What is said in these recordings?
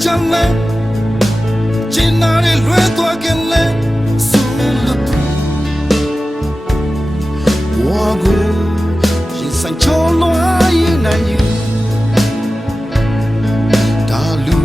လဲကျင်နာတွေလွဲသွားခင်လဲဆိုလို့သူဝါကိုရင်ဆိုင်ချောလွှားရင်နိုင်ယူဒါလူ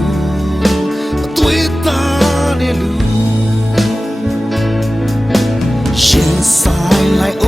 အသွေးသားတဲ့လူရှင်ဆိုင်လိုက်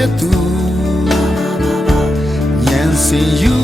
တွေ့တဲ့သူညံစင်ယူ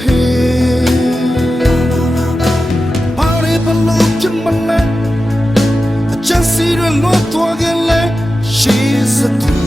ဟေးပါရဘလို့ချမလဲ just see the Lord talking like she's a true.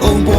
oh boy